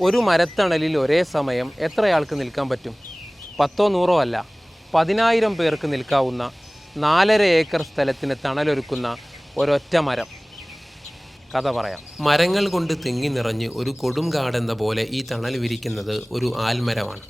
ഒരു മരത്തണലിൽ ഒരേ സമയം എത്രയാൾക്ക് നിൽക്കാൻ പറ്റും? പത്തോ നൂറോ അല്ല. പതിനായിരം പേർക്ക് നിൽക്കാവുന്ന നാലര ഏക്കർ സ്ഥലത്തിന് തണലൊരുക്കുന്ന ഒരൊറ്റ മരം. കഥ പറയാം. മരങ്ങൾ കൊണ്ട് തിങ്ങി നിറഞ്ഞ് ഒരു കൊടുങ്കാടെന്ന പോലെ ഈ തണൽ വിരിക്കുന്നത് ഒരു ആൽമരമാണ്.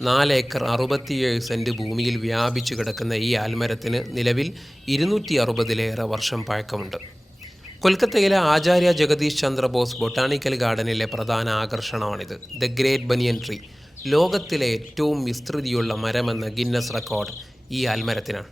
നാലേക്കർ അറുപത്തിയേഴ് സെന്റ് ഭൂമിയിൽ വ്യാപിച്ചു കിടക്കുന്ന ഈ ആൽമരത്തിന് നിലവിൽ ഇരുന്നൂറ്റി അറുപതിലേറെ വർഷം പഴക്കമുണ്ട്. കൊൽക്കത്തയിലെ ആചാര്യ ജഗദീഷ് ചന്ദ്രബോസ് ബൊട്ടാണിക്കൽ ഗാർഡനിലെ പ്രധാന ആകർഷണമാണിത്. ദ ഗ്രേറ്റ് ബനിയൻ ട്രീ ലോകത്തിലെ ഏറ്റവും വിസ്തൃതിയുള്ള മരമെന്ന ഗിന്നസ് റെക്കോർഡ് ഈ ആൽമരത്തിനാണ്.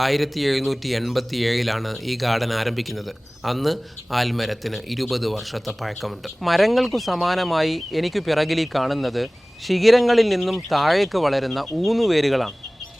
ആയിരത്തി എഴുന്നൂറ്റി എൺപത്തി ഏഴിലാണ് ഈ ഗാർഡൻ ആരംഭിക്കുന്നത്. അന്ന് ആൽമരത്തിന് ഇരുപത് വർഷത്തെ പഴക്കമുണ്ട്. മരങ്ങൾക്കു സമാനമായി എനിക്ക് പിറകിൽ ഈ കാണുന്നത് ശിഖിരങ്ങളിൽ നിന്നും താഴേക്ക് വളരുന്ന ഊന്നുവേരുകളാണ്.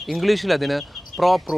ഇംഗ്ലീഷിൽ അതിന് പ്രോപ്പ്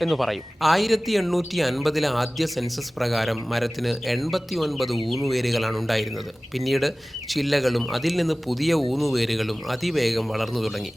എന്ന് പറയും. ആയിരത്തി എണ്ണൂറ്റി അൻപതിലെ ആദ്യ സെൻസസ് പ്രകാരം മരത്തിന് എൺപത്തി ഒൻപത് ഊന്നുവേരുകളാണ് ഉണ്ടായിരുന്നത്. പിന്നീട് ചില്ലകളും അതിൽ നിന്ന് പുതിയ ഊന്നുവേരുകളും അതിവേഗം വളർന്നു തുടങ്ങി.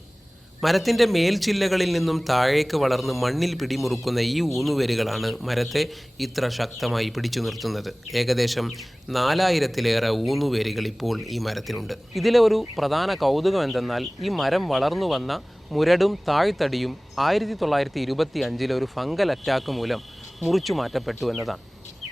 മരത്തിന്റെ മേൽച്ചില്ലകളിൽ നിന്നും താഴേക്ക് വളർന്ന് മണ്ണിൽ പിടിമുറുക്കുന്ന ഈ ഊന്നുവേരുകളാണ് മരത്തെ ഇത്ര ശക്തമായി പിടിച്ചു നിർത്തുന്നത്. ഏകദേശം നാലായിരത്തിലേറെ ഊന്നുവേരുകൾ ഇപ്പോൾ ഈ മരത്തിനുണ്ട്. ഇതിലെ ഒരു പ്രധാന കൗതുകം എന്തെന്നാൽ ഈ മരം വളർന്നു വന്ന മുരടും താഴ്ത്തടിയും ആയിരത്തി തൊള്ളായിരത്തി ഇരുപത്തി അഞ്ചിലെ ഒരു ഫംഗൽ അറ്റാക്ക് മൂലം മുറിച്ചു മാറ്റപ്പെട്ടു എന്നതാണ്.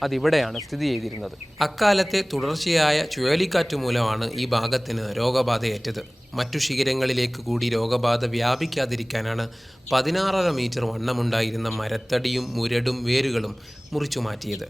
അതിവിടെയാണ് സ്ഥിതി ചെയ്തിരുന്നത്. അക്കാലത്തെ തുടർച്ചയായ ചുഴലിക്കാറ്റ് മൂലമാണ് ഈ ഭാഗത്തിന് രോഗബാധയേറ്റത് മറ്റു ശിഖരങ്ങളിലേക്ക് കൂടി രോഗബാധ വ്യാപിക്കാതിരിക്കാനാണ് പതിനാറര മീറ്റർ വണ്ണമുണ്ടായിരുന്ന മരത്തടിയും മുരടും വേരുകളും മുറിച്ചു മാറ്റിയത്.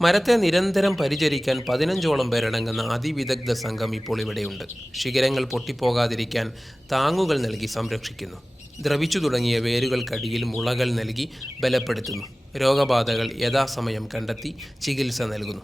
മരത്തെ നിരന്തരം പരിചരിക്കാൻ പതിനഞ്ചോളം പേരടങ്ങുന്ന അതിവിദഗ്ധ സംഘം ഇപ്പോൾ ഇവിടെയുണ്ട്. ശിഖരങ്ങൾ പൊട്ടിപ്പോകാതിരിക്കാൻ താങ്ങുകൾ നൽകി സംരക്ഷിക്കുന്നു. ദ്രവിച്ചു തുടങ്ങിയ വേരുകൾക്കടിയിൽ മുളകൾ നൽകി ബലപ്പെടുത്തുന്നു. രോഗബാധകൾ യഥാസമയം കണ്ടെത്തി ചികിത്സ നൽകുന്നു.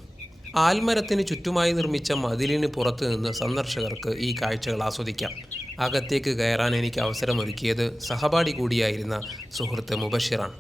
ആൽമരത്തിന് ചുറ്റുമായി നിർമ്മിച്ച മതിലിന് പുറത്തു നിന്ന് സന്ദർശകർക്ക് ഈ കാഴ്ചകൾ ആസ്വദിക്കാം. അകത്തേക്ക് കയറാൻ എനിക്ക് അവസരമൊരുക്കിയത് സഹപാഠി കൂടിയായിരുന്ന സുഹൃത്ത് മുബഷിറാണ്.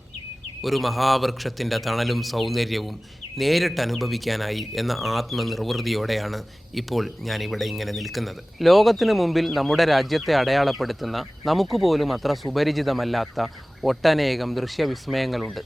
ഒരു മഹാവൃക്ഷത്തിന്റെ തണലും സൗന്ദര്യവും നേരിട്ട് അനുഭവിക്കാനായി എന്ന ആത്മനിർവൃതിയോടെയാണ് ഇപ്പോൾ ഞാൻ ഇവിടെ ഇങ്ങനെ നിൽക്കുന്നത്. ലോകത്തിന് മുമ്പിൽ നമ്മുടെ രാജ്യത്തെ അടയാളപ്പെടുത്തുന്ന നമുക്ക് പോലും അത്ര സുപരിചിതമല്ലാത്ത ഒട്ടനേകം ദൃശ്യവിസ്മയങ്ങളുണ്ട്.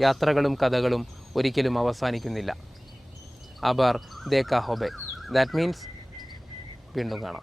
യാത്രകളും കഥകളും ഒരിക്കലും അവസാനിക്കുന്നില്ല. അബാർ ദേക്കാ ഹൊബെ ദാറ്റ് മീൻസ് വീണ്ടും കാണാം.